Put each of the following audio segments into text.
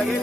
lagi?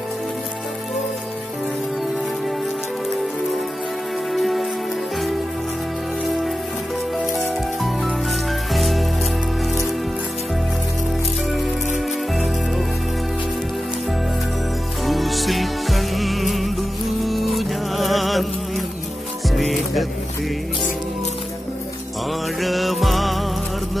ആഴമാർന്ന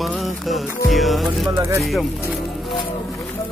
മഹത്യാഗത്തെ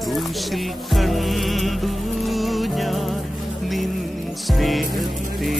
ക്രൂശിൽ കണ്ടു ഞാൻ നിൻ സ്നേഹത്തെ.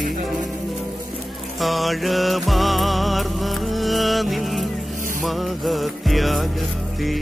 ആഴമാർന്ന നിൻ മഹത്യാഗത്തെ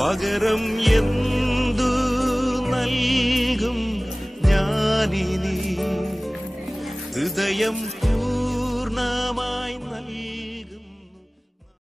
പകരം എന്തു നൽകും ഞാനിനി ഹൃദയം പൂർണമായി നൽകും